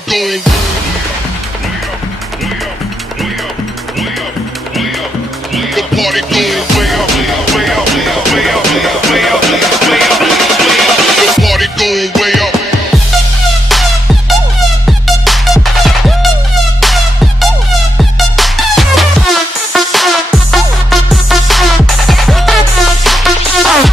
started going. The party going.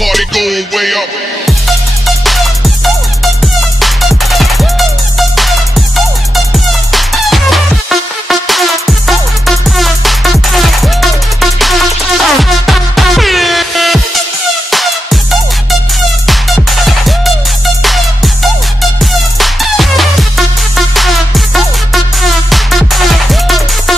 party going way up.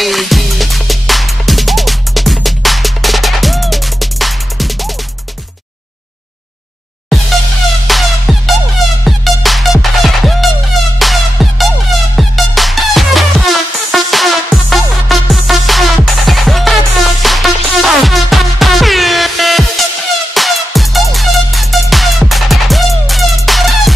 Boom.